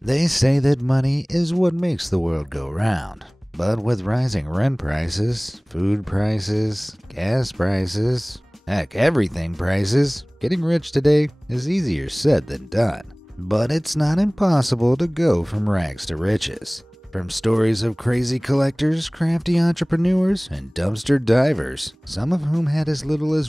They say that money is what makes the world go round. But with rising rent prices, food prices, gas prices, heck, everything prices, getting rich today is easier said than done. But it's not impossible to go from rags to riches. From stories of crazy collectors, crafty entrepreneurs, and dumpster divers, some of whom had as little as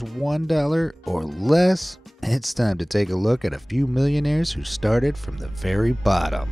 $1 or less, it's time to take a look at a few millionaires who started from the very bottom.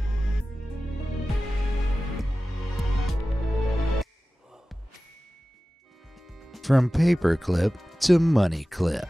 From paperclip to money clip.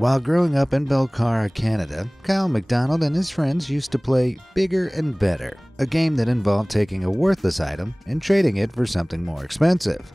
While growing up in Belcarra, Canada, Kyle MacDonald and his friends used to play Bigger and Better, a game that involved taking a worthless item and trading it for something more expensive.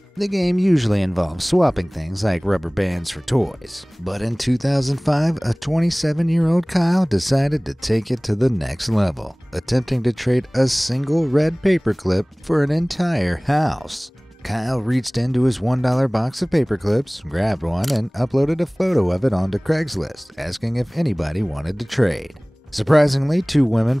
The game usually involves swapping things like rubber bands for toys. But in 2005, a 27 year old Kyle decided to take it to the next level, attempting to trade a single red paperclip for an entire house. Kyle reached into his $1 box of paperclips, grabbed one, and uploaded a photo of it onto Craigslist, asking if anybody wanted to trade. Surprisingly, two women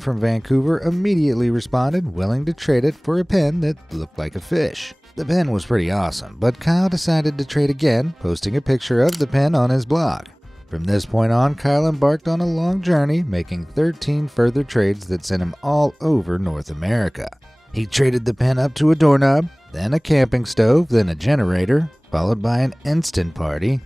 from Vancouver immediately responded, willing to trade it for a pen that looked like a fish. The pen was pretty awesome, but Kyle decided to trade again, posting a picture of the pen on his blog. From this point on, Kyle embarked on a long journey, making 13 further trades that sent him all over North America. He traded the pen up to a doorknob, then a camping stove, then a generator, followed by an instant party,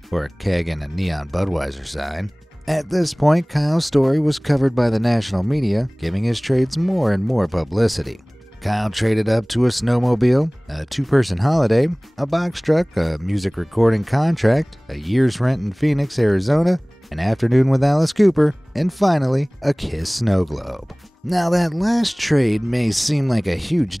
or a keg and a neon Budweiser sign. At this point, Kyle's story was covered by the national media, giving his trades more and more publicity. Kyle traded up to a snowmobile, a two person holiday, a box truck, a music recording contract, a year's rent in Phoenix, Arizona, an afternoon with Alice Cooper, and finally, a Kiss snow globe. Now, that last trade may seem like a huge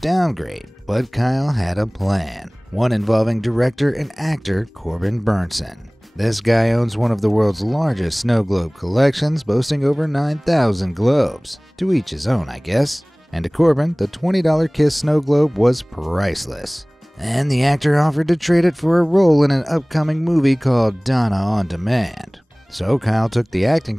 downgrade, but Kyle had a plan, one involving director and actor Corbin Bernsen. This guy owns one of the world's largest snow globe collections, boasting over 9,000 globes. To each his own, I guess. And to Corbin, the $20 Kiss snow globe was priceless. And the actor offered to trade it for a role in an upcoming movie called Donna on Demand. So Kyle took the acting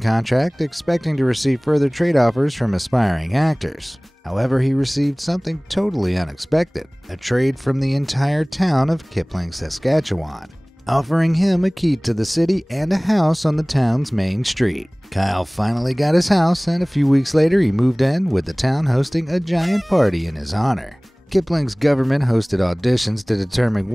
contract, expecting to receive further trade offers from aspiring actors. However, he received something totally unexpected a trade from the entire town of Kipling, Saskatchewan, offering him a key to the city and a house on the town's main street. Kyle finally got his house, and a few weeks later, he moved in, with the town hosting a giant party in his honor. Kipling's government hosted auditions to determine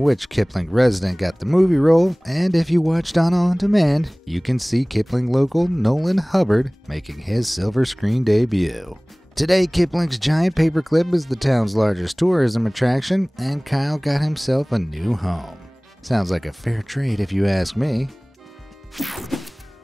which Kipling resident got the movie role, and if you watched Donna on Demand, you can see Kipling local Nolan Hubbard making his silver screen debut. Today, Kipling's giant paperclip is the town's largest tourism attraction, and Kyle got himself a new home. Sounds like a fair trade if you ask me.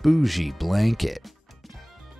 Bougie Blanket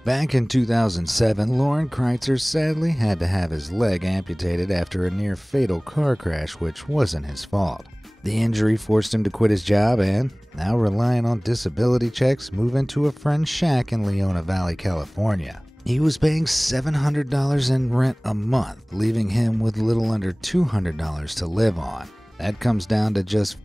Back in 2007, Loren Krytzer sadly had to have his leg amputated after a near fatal car crash, which wasn't his fault. The injury forced him to quit his job and, now relying on disability checks, move into a friend's shack in Leona Valley, California. He was paying $700 in rent a month, leaving him with little under $200 to live on. That comes down to just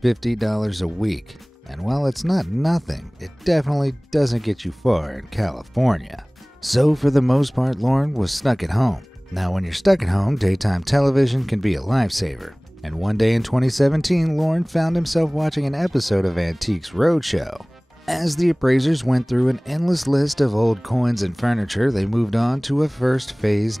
$50 a week. And while it's not nothing, it definitely doesn't get you far in California. So, for the most part, Loren was stuck at home. Now, when you're stuck at home, daytime television can be a lifesaver. And one day in 2017, Loren found himself watching an episode of Antiques Roadshow. As the appraisers went through an endless list of old coins and furniture, they moved on to a first phase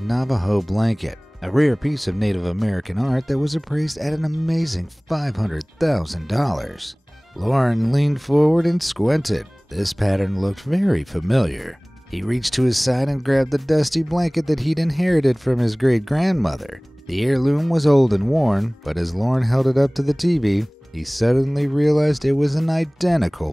Navajo blanket, a rare piece of Native American art that was appraised at an amazing $500,000. Loren leaned forward and squinted. This pattern looked very familiar. He reached to his side and grabbed the dusty blanket that he'd inherited from his great grandmother. The heirloom was old and worn, but as Loren held it up to the TV, he suddenly realized it was an identical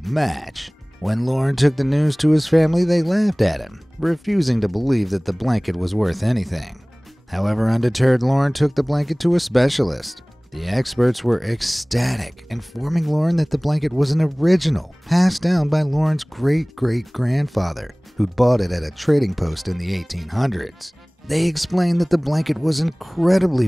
match. When Loren took the news to his family, they laughed at him, refusing to believe that the blanket was worth anything. However, undeterred, Loren took the blanket to a specialist. The experts were ecstatic, informing Loren that the blanket was an original, passed down by Loren's great great grandfather, who'd bought it at a trading post in the 1800s. They explained that the blanket was incredibly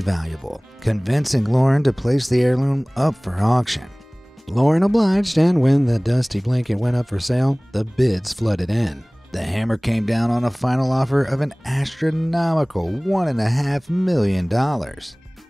valuable, convincing Loren to place the heirloom up for auction. Loren obliged, and when the dusty blanket went up for sale, the bids flooded in. The hammer came down on a final offer of an astronomical $1.5 million.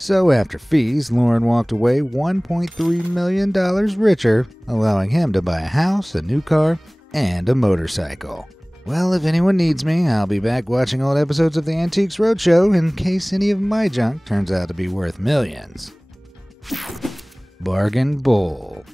So, after fees, Loren walked away $1.3 million richer, allowing him to buy a house, a new car, and a motorcycle. Well, if anyone needs me, I'll be back watching old episodes of the Antiques Roadshow in case any of my junk turns out to be worth millions. Bargain Bull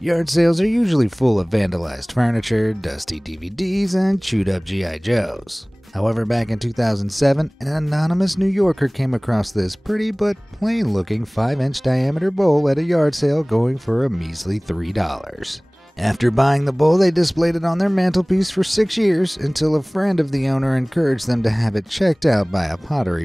Yard sales are usually full of vandalized furniture, dusty DVDs, and chewed up G.I. Joes. However, back in 2007, an anonymous New Yorker came across this pretty but plain looking 5 inch diameter bowl at a yard sale going for a measly $3. After buying the bowl, they displayed it on their mantelpiece for six years until a friend of the owner encouraged them to have it checked out by a pottery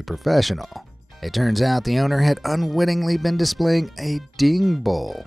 professional. It turns out the owner had unwittingly been displaying a ding bowl,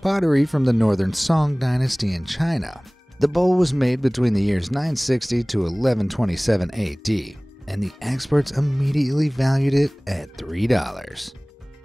pottery from the Northern Song dynasty in China. The bowl was made between the years 960 to 1127 AD, and the experts immediately valued it at $3.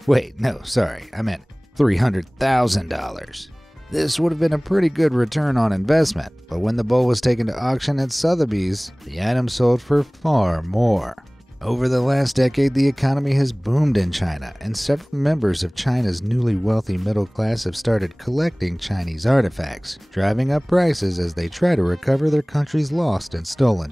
Wait, no, sorry, I meant $300,000. This would have been a pretty good return on investment, but when the bowl was taken to auction at Sotheby's, the item sold for far more. Over the last decade, the economy has boomed in China, and several members of China's newly wealthy middle class have started collecting Chinese artifacts, driving up prices as they try to recover their country's lost and stolen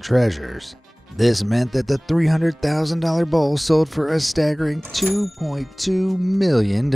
treasures. This meant that the $300,000 bowl sold for a staggering $2.2 million.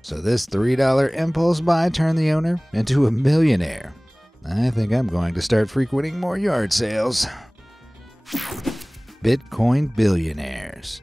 So this $3 impulse buy turned the owner into a millionaire. I think I'm going to start frequenting more yard sales. Bitcoin billionaires.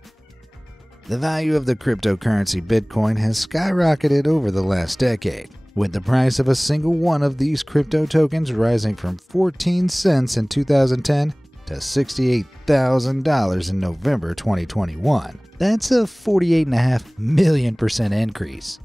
The value of the cryptocurrency Bitcoin has skyrocketed over the last decade, with the price of a single one of these crypto tokens rising from 14 cents in 2010 to $68,000 in November 2021. That's a 48.5 million percent increase.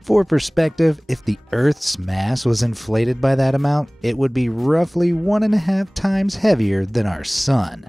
For perspective, if the Earth's mass was inflated by that amount, it would be roughly one and a half times heavier than our Sun.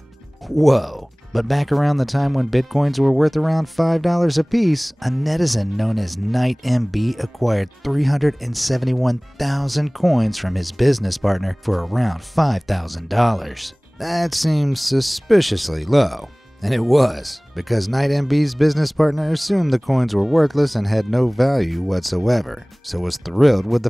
Whoa. But back around the time when bitcoins were worth around $5 a piece, a netizen known as KnightMB acquired 371,000 coins from his business partner for around $5,000. That seems suspiciously low. And it was, because KnightMB's business partner assumed the coins were worthless and had no value whatsoever, so was thrilled with the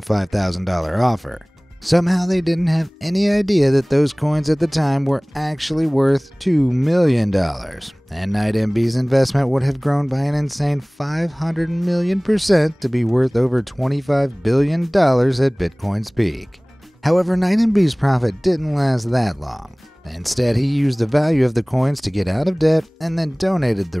$5,000 offer. Somehow they didn't have any idea that those coins at the time were actually worth $2 million, and KnightMB's investment would have grown by an insane 500 million percent to be worth over $25 billion at Bitcoin's peak. However, KnightMB's profit didn't last that long. Instead, he used the value of the coins to get out of debt and then donated the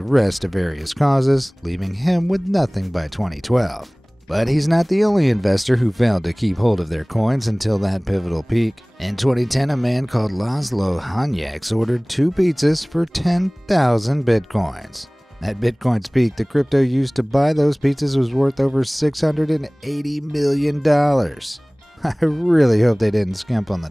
rest to various causes, leaving him with nothing by 2012. But he's not the only investor who failed to keep hold of their coins until that pivotal peak. In 2010, a man called Laszlo Hanyecz ordered two pizzas for 10,000 bitcoins. At Bitcoin's peak, the crypto used to buy those pizzas was worth over $680 million. I really hope they didn't skimp on the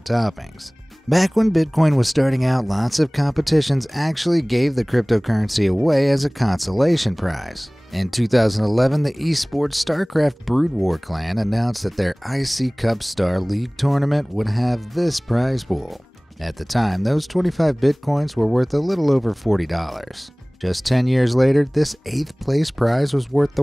toppings. Back when Bitcoin was starting out, lots of competitions actually gave the cryptocurrency away as a consolation prize. In 2011, the esports StarCraft Brood War clan announced that their IC Cup Star League tournament would have this prize pool. At the time, those 25 bitcoins were worth a little over $40. Just 10 years later, this 8th place prize was worth the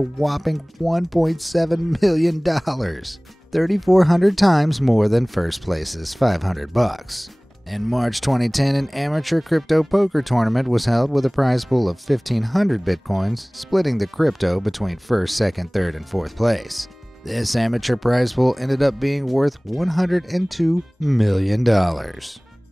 whopping $1.7 million. 3,400 times more than first place's 500 bucks. In March 2010, an amateur crypto poker tournament was held with a prize pool of 1,500 bitcoins, splitting the crypto between first, second, third, and fourth place. This amateur prize pool ended up being worth $102 million.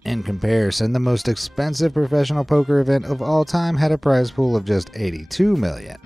In comparison, the most expensive professional poker event of all time had a prize pool of just $82 million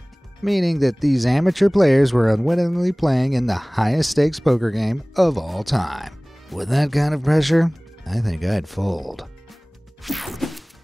meaning that these amateur players were unwittingly playing in the highest stakes poker game of all time. With that kind of pressure, I think I'd fold.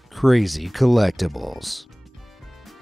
Crazy collectibles.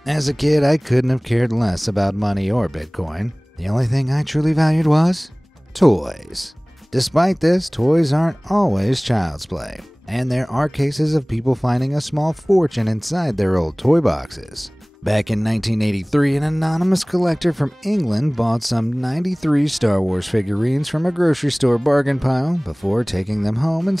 As a kid, I couldn't have cared less about money or Bitcoin. The only thing I truly valued was toys. Despite this, toys aren't always child's play, and there are cases of people finding a small fortune inside their old toy boxes. Back in 1983, an anonymous collector from England bought some 93 Star Wars figurines from a grocery store bargain pile before taking them home and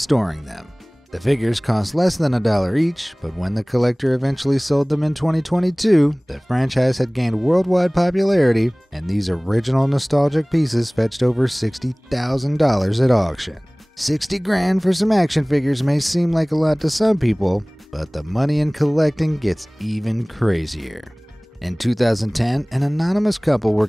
storing them. The figures cost less than a dollar each, but when the collector eventually sold them in 2022, the franchise had gained worldwide popularity, and these original nostalgic pieces fetched over $60,000 at auction. 60 grand for some action figures may seem like a lot to some people, but the money in collecting gets even crazier. In 2010, an anonymous couple were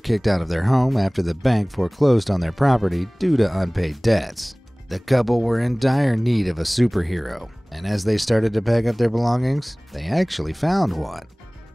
kicked out of their home after the bank foreclosed on their property due to unpaid debts. The couple were in dire need of a superhero, and as they started to pack up their belongings, they actually found one.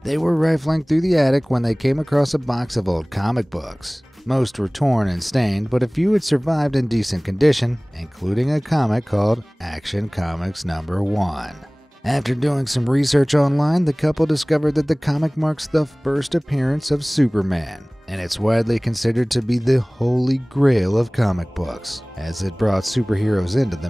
They were rifling through the attic when they came across a box of old comic books. Most were torn and stained, but a few had survived in decent condition, including a comic called Action Comics Number 1. After doing some research online, the couple discovered that the comic marks the first appearance of Superman, and it's widely considered to be the holy grail of comic books, as it brought superheroes into the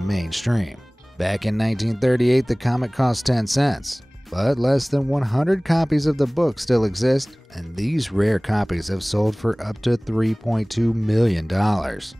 mainstream. Back in 1938, the comic cost 10 cents, but less than 100 copies of the book still exist, and these rare copies have sold for up to $3.2 million,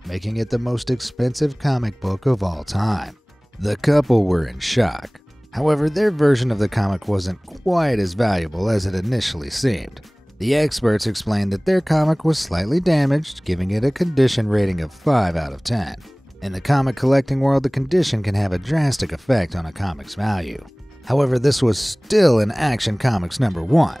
making it the most expensive comic book of all time. The couple were in shock. However, their version of the comic wasn't quite as valuable as it initially seemed. The experts explained that their comic was slightly damaged, giving it a condition rating of 5 out of 10. In the comic collecting world, the condition can have a drastic effect on a comic's value. However, this was still an Action Comics number 1,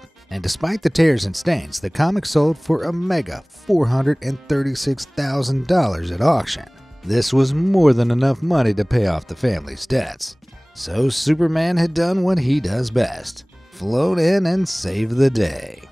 and despite the tears and stains, the comic sold for a mega $436,000 at auction. This was more than enough money to pay off the family's debts. So Superman had done what he does best float in and save the day.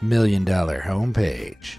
Million Dollar Homepage.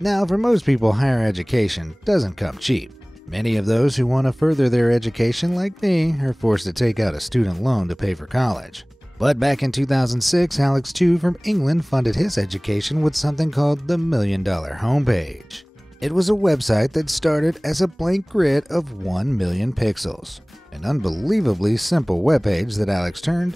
Now, for most people, higher education doesn't come cheap. Many of those who want to further their education, like me, are forced to take out a student loan to pay for college. But back in 2006, Alex Tew from England funded his education with something called the Million Dollar Homepage. It was a website that started as a blank grid of 1 million pixels, an unbelievably simple webpage that Alex turned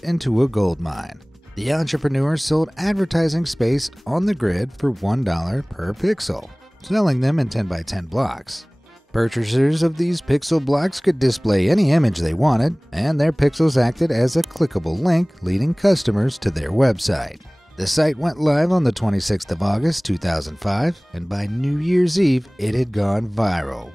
into a gold mine. The entrepreneur sold advertising space on the grid for $1 per pixel, selling them in 10 by 10 blocks. Purchasers of these pixel blocks could display any image they wanted, and their pixels acted as a clickable link leading customers to their website. The site went live on the 26th of August 2005, and by New Year's Eve, it had gone viral,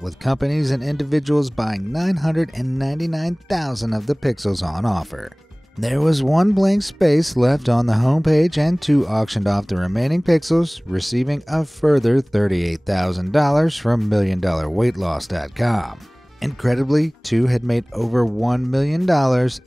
with companies and individuals buying 999,000 of the pixels on offer. There was one blank space left on the homepage, and Tew auctioned off the remaining pixels, receiving a further $38,000 from MillionDollarWeightLoss.com. Incredibly, Tew had made over $1 million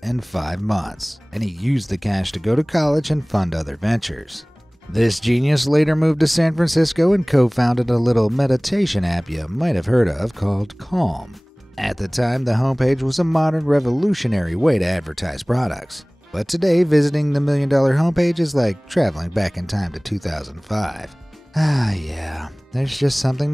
in five months, and he used the cash to go to college and fund other ventures. This genius later moved to San Francisco and co founded a little meditation app you might have heard of called Calm. At the time, the homepage was a modern, revolutionary way to advertise products. But today, visiting the Million Dollar homepage is like traveling back in time to 2005. Ah, yeah, there's just something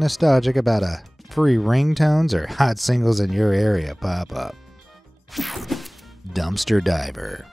nostalgic about a free ringtones or hot singles in your area pop up. Dumpster Diver.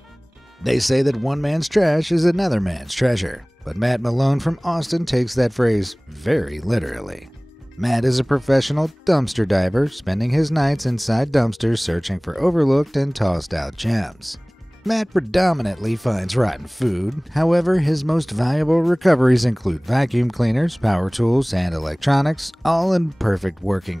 They say that one man's trash is another man's treasure, but Matt Malone from Austin takes that phrase very literally. Matt is a professional dumpster diver, spending his nights inside dumpsters searching for overlooked and tossed out gems. Matt predominantly finds rotten food, however, his most valuable recoveries include vacuum cleaners, power tools, and electronics, all in perfect working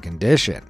condition.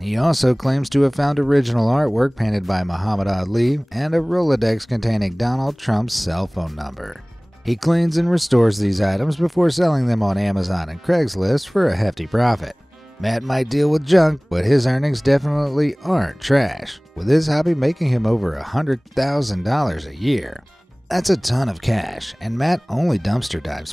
He also claims to have found original artwork painted by Muhammad Ali and a Rolodex containing Donald Trump's cell phone number. He cleans and restores these items before selling them on Amazon and Craigslist for a hefty profit. Matt might deal with junk, but his earnings definitely aren't trash, with his hobby making him over $100,000 a year. That's a ton of cash, and Matt only dumpster dives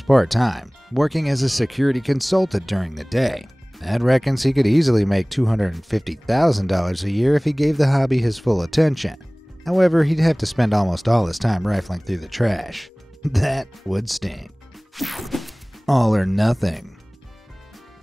part time, working as a security consultant during the day. Matt reckons he could easily make $250,000 a year if he gave the hobby his full attention. However, he'd have to spend almost all his time rifling through the trash. That would sting. All or nothing.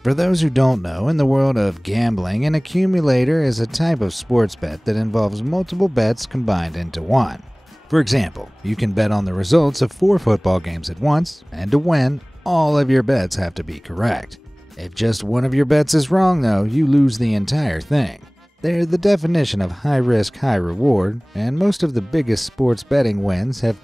For those who don't know, in the world of gambling, an accumulator is a type of sports bet that involves multiple bets combined into one. For example, you can bet on the results of four football games at once, and to win, all of your bets have to be correct. If just one of your bets is wrong, though, you lose the entire thing. They're the definition of high risk, high reward, and most of the biggest sports betting wins have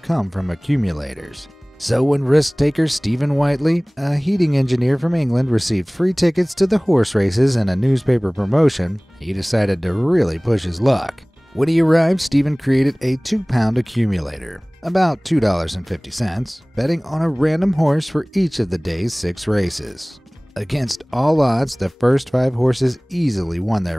come from accumulators. So when risk taker Stephen Whiteley, a heating engineer from England, received free tickets to the horse races and a newspaper promotion, he decided to really push his luck. When he arrived, Stephen created a 2 pound accumulator, about $2.50, betting on a random horse for each of the day's six races. Against all odds, the first five horses easily won their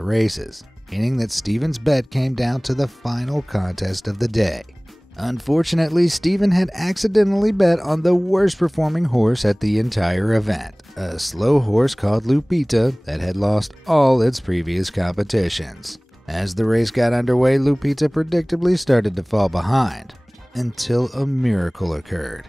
races, meaning that Stephen's bet came down to the final contest of the day. Unfortunately, Stephen had accidentally bet on the worst performing horse at the entire event, a slow horse called Lupita that had lost all its previous competitions. As the race got underway, Lupita predictably started to fall behind, until a miracle occurred.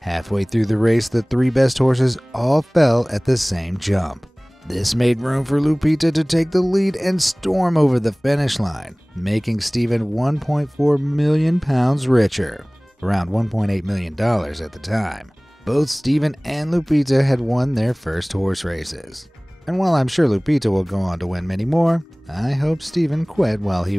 Halfway through the race, the three best horses all fell at the same jump. This made room for Lupita to take the lead and storm over the finish line, making Stephen 1.4 million pounds richer, around 1.8 million dollars at the time. Both Stephen and Lupita had won their first horse races. And while I'm sure Lupita will go on to win many more, I hope Stephen quit while he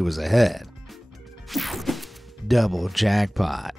was ahead. Double jackpot.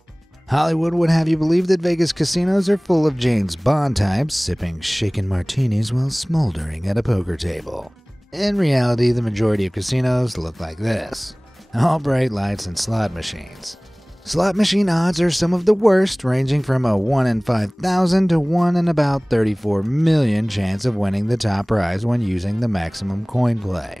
Hollywood would have you believe that Vegas casinos are full of James Bond types sipping shaken martinis while smoldering at a poker table. In reality, the majority of casinos look like this all bright lights and slot machines. Slot machine odds are some of the worst, ranging from a 1 in 5,000 to 1 in about 34 million chance of winning the top prize when using the maximum coin play.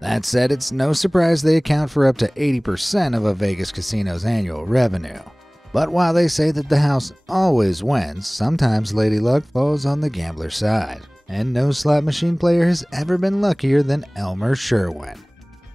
That said, it's no surprise they account for up to 80% of a Vegas casino's annual revenue. But while they say that the house always wins, sometimes Lady Luck falls on the gambler's side, and no slot machine player has ever been luckier than Elmer Sherwin.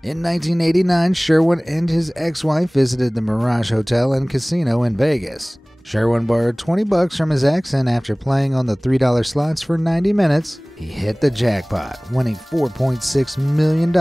In 1989, Sherwin and his ex-wife visited the Mirage Hotel and Casino in Vegas. Sherwin borrowed 20 bucks from his ex, and after playing on the $3 slots for 90 minutes, he hit the jackpot, winning $4.6 million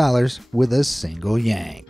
with a single yank.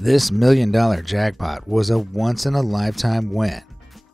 This million dollar jackpot was a once in a lifetime win.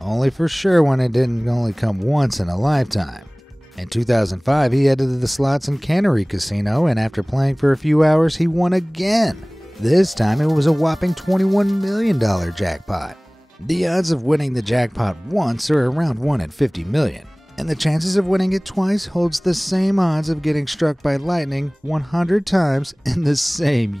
Only for sure when it didn't only come once in a lifetime. In 2005, he headed to the slots and cannery casino, and after playing for a few hours, he won again. This time it was a whopping $21 million jackpot. The odds of winning the jackpot once are around 1 in 50 million, and the chances of winning it twice holds the same odds of getting struck by lightning 100 times in the same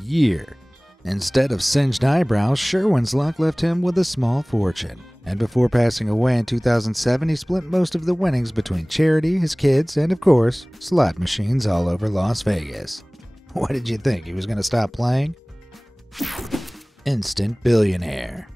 year. Instead of singed eyebrows, Sherwin's luck left him with a small fortune. And before passing away in 2007, he split most of the winnings between charity, his kids, and of course, slot machines all over Las Vegas. What did you think? He was going to stop playing? Instant billionaire.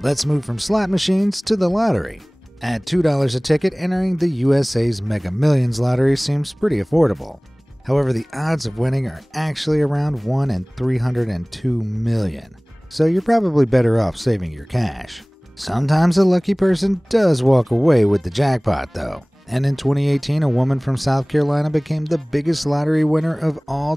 Let's move from slot machines to the lottery. At $2 a ticket, entering the USA's Mega Millions lottery seems pretty affordable. However, the odds of winning are actually around 1 in 302 million, so you're probably better off saving your cash. Sometimes a lucky person does walk away with the jackpot, though. And in 2018, a woman from South Carolina became the biggest lottery winner of all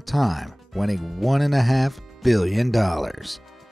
time, winning $1.5 billion.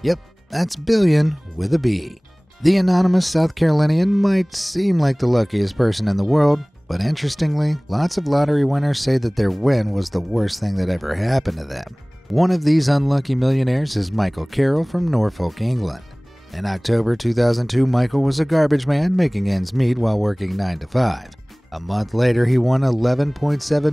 Yep, that's billion with a B. The anonymous South Carolinian might seem like the luckiest person in the world, but interestingly, lots of lottery winners say that their win was the worst thing that ever happened to them. One of these unlucky millionaires is Michael Carroll from Norfolk, England. In October 2002, Michael was a garbage man making ends meet while working 9 to 5. A month later, he won $11.7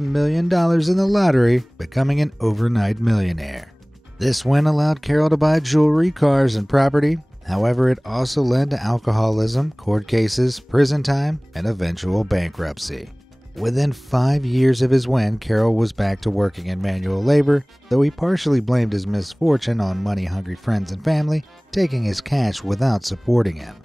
million in the lottery, becoming an overnight millionaire. This win allowed Carroll to buy jewelry, cars, and property, However, it also led to alcoholism, court cases, prison time, and eventual bankruptcy. Within five years of his win, Carroll was back to working in manual labor, though he partially blamed his misfortune on money hungry friends and family, taking his cash without supporting him.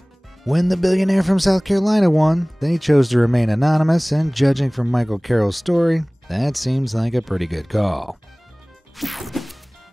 When the billionaire from South Carolina won, they chose to remain anonymous, and judging from Michael Carroll's story, that seems like a pretty good call.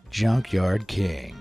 Junkyard King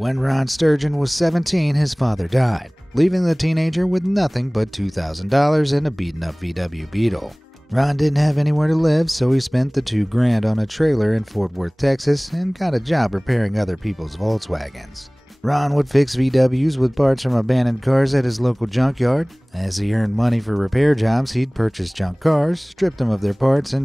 when Ron Sturgeon was 17, his father died, leaving the teenager with nothing but $2,000 and a beaten up VW Beetle. Ron didn't have anywhere to live, so he spent the two grand on a trailer in Fort Worth, Texas, and got a job repairing other people's Volkswagens. Ron would fix VWs with parts from abandoned cars at his local junkyard. As he earned money for repair jobs, he'd purchase junk cars, strip them of their parts, and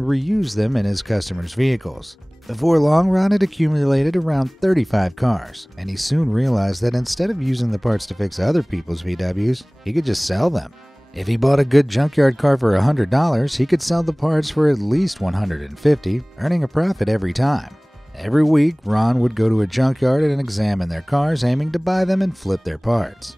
reuse them in his customers' vehicles. Before long, Ron had accumulated around 35 cars, and he soon realized that instead of using the parts to fix other people's VWs, he could just sell them. If he bought a good junkyard car for $100, he could sell the parts for at least 150, earning a profit every time. Every week, Ron would go to a junkyard and examine their cars, aiming to buy them and flip their parts.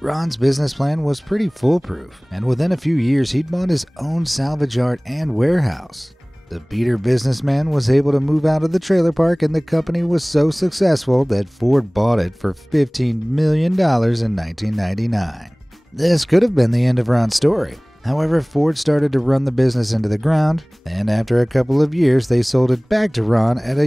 Ron's business plan was pretty foolproof, and within a few years, he'd bought his own salvage yard and warehouse. The beater businessman was able to move out of the trailer park, and the company was so successful that Ford bought it for $15 million in 1999. This could have been the end of Ron's story. However, Ford started to run the business into the ground, and after a couple of years, they sold it back to Ron at a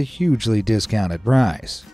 hugely discounted price.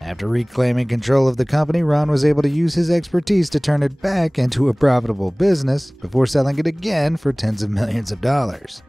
After reclaiming control of the company, Ron was able to use his expertise to turn it back into a profitable business before selling it again for tens of millions of dollars.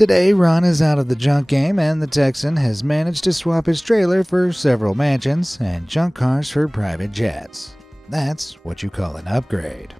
Today, Ron is out of the junk game, and the Texan has managed to swap his trailer for several mansions and junk cars for private jets. That's what you call an upgrade.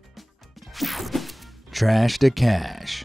Trash to cash.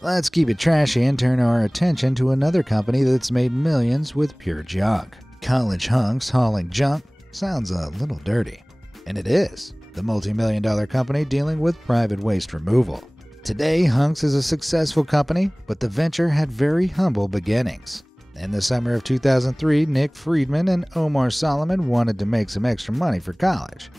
Let's keep it trashy and turn our attention to another company that's made millions with pure junk. College hunks hauling junk sounds a little dirty. And it is. The multi million dollar company dealing with private waste removal. Today, Hunks is a successful company, but the venture had very humble beginnings. In the summer of 2003, Nick Friedman and Omar Soliman wanted to make some extra money for college,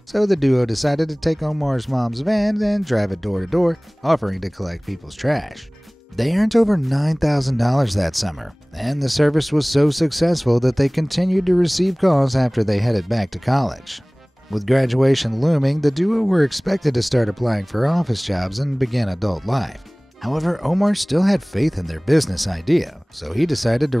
so the duo decided to take Omar's mom's van and drive it door to door, offering to collect people's trash. They earned over $9,000 that summer, and the service was so successful that they continued to receive calls after they headed back to college. With graduation looming, the duo were expected to start applying for office jobs and begin adult life. However, Omar still had faith in their business idea, so he decided to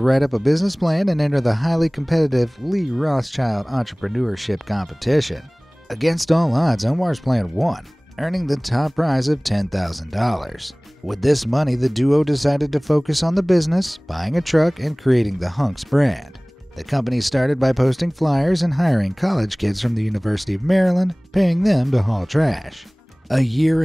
write up a business plan and enter the highly competitive Leigh Rothschild entrepreneurship competition. Against all odds, Omar's plan won, earning the top prize of $10,000. With this money, the duo decided to focus on the business, buying a truck, and creating the Hunks brand. The company started by posting flyers and hiring college kids from the University of Maryland, paying them to haul trash. A year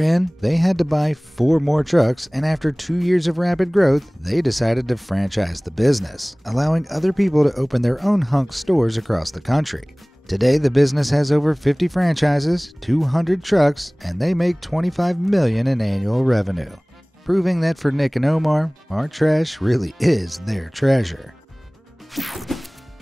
in, they had to buy four more trucks, and after two years of rapid growth, they decided to franchise the business, allowing other people to open their own hunk stores across the country. Today, the business has over 50 franchises, 200 trucks, and they make 25 million in annual revenue, proving that for Nick and Omar, our trash really is their treasure.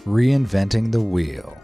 Reinventing the wheel.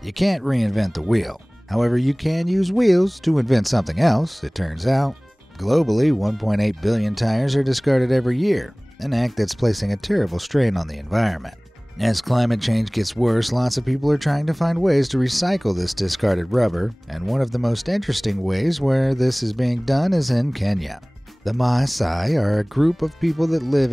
You can't reinvent the wheel. However, you can use wheels to invent something else, it turns out. Globally, 1.8 billion tires are discarded every year, an act that's placing a terrible strain on the environment. As climate change gets worse, lots of people are trying to find ways to recycle this discarded rubber, and one of the most interesting ways where this is being done is in Kenya. The Maasai are a group of people that live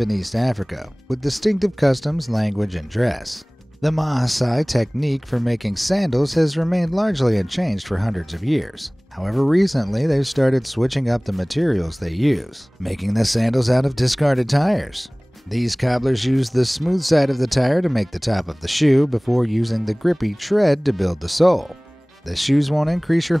in East Africa, with distinctive customs, language, and dress. The Maasai technique for making sandals has remained largely unchanged for hundreds of years. However, recently they've started switching up the materials they use, making the sandals out of discarded tires. These cobblers use the smooth side of the tire to make the top of the shoe before using the grippy tread to build the sole. The shoes won't increase your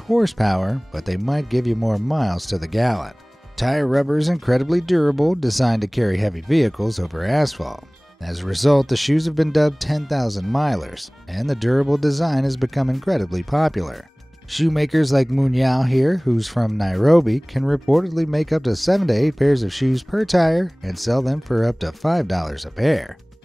horsepower, but they might give you more miles to the gallon. Tire rubber is incredibly durable, designed to carry heavy vehicles over asphalt. As a result, the shoes have been dubbed 10,000 milers, and the durable design has become incredibly popular. Shoemakers like Munyao here, who's from Nairobi, can reportedly make up to 7 to 8 pairs of shoes per tire and sell them for up to $5 a pair.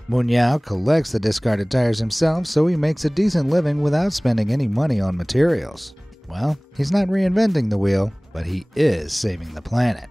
Munyao collects the discarded tires himself, so he makes a decent living without spending any money on materials. Well, he's not reinventing the wheel, but he is saving the planet.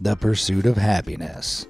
The Pursuit of Happiness.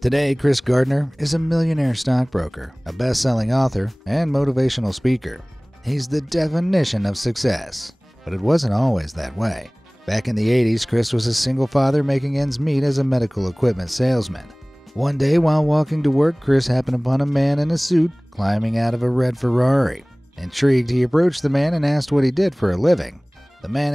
Today, Chris Gardner is a millionaire stockbroker, a best selling author, and motivational speaker. He's the definition of success. But it wasn't always that way. Back in the 80s, Chris was a single father making ends meet as a medical equipment salesman. One day, while walking to work, Chris happened upon a man in a suit climbing out of a red Ferrari. Intrigued, he approached the man and asked what he did for a living. The man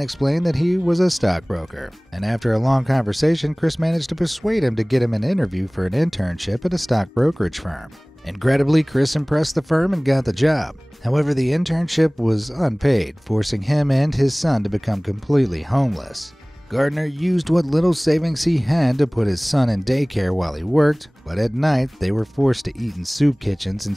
explained that he was a stockbroker, and after a long conversation, Chris managed to persuade him to get him an interview for an internship at a stock brokerage firm. Incredibly, Chris impressed the firm and got the job. However, the internship was unpaid, forcing him and his son to become completely homeless. Gardner used what little savings he had to put his son in daycare while he worked, but at night they were forced to eat in soup kitchens and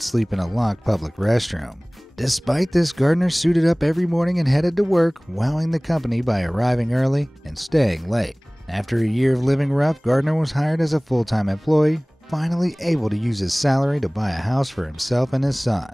sleep in a locked public restroom. Despite this, Gardner suited up every morning and headed to work, wowing the company by arriving early and staying late. After a year of living rough, Gardner was hired as a full time employee, finally able to use his salary to buy a house for himself and his son.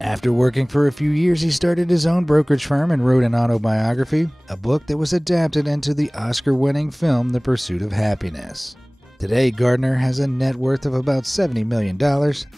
After working for a few years, he started his own brokerage firm and wrote an autobiography, a book that was adapted into the Oscar winning film The Pursuit of Happiness. Today, Gardner has a net worth of about $70 million,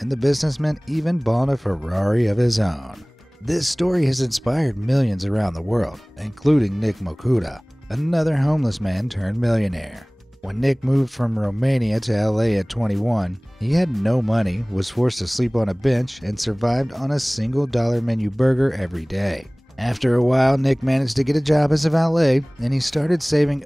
and the businessman even bought a Ferrari of his own. This story has inspired millions around the world, including Nick Mokuda, another homeless man turned millionaire. When Nick moved from Romania to LA at 21, he had no money, was forced to sleep on a bench, and survived on a single dollar menu burger every day. After a while, Nick managed to get a job as a valet, and he started saving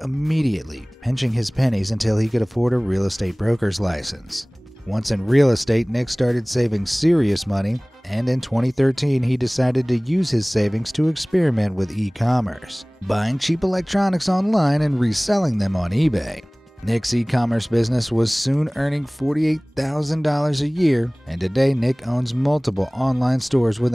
immediately, pinching his pennies until he could afford a real estate broker's license. Once in real estate, Nick started saving serious money, and in 2013 he decided to use his savings to experiment with e commerce, buying cheap electronics online and reselling them on eBay. Nick's e commerce business was soon earning $48,000 a year, and today Nick owns multiple online stores with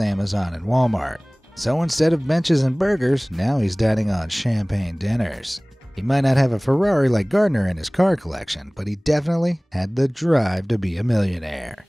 Amazon and Walmart. So instead of benches and burgers, now he's dining on champagne dinners. He might not have a Ferrari like Gardner in his car collection, but he definitely had the drive to be a millionaire.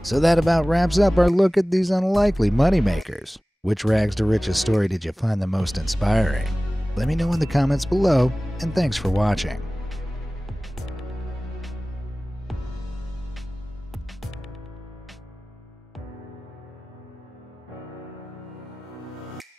So that about wraps up our look at these unlikely moneymakers. Which rags to riches story did you find the most inspiring? Let me know in the comments below, and thanks for watching.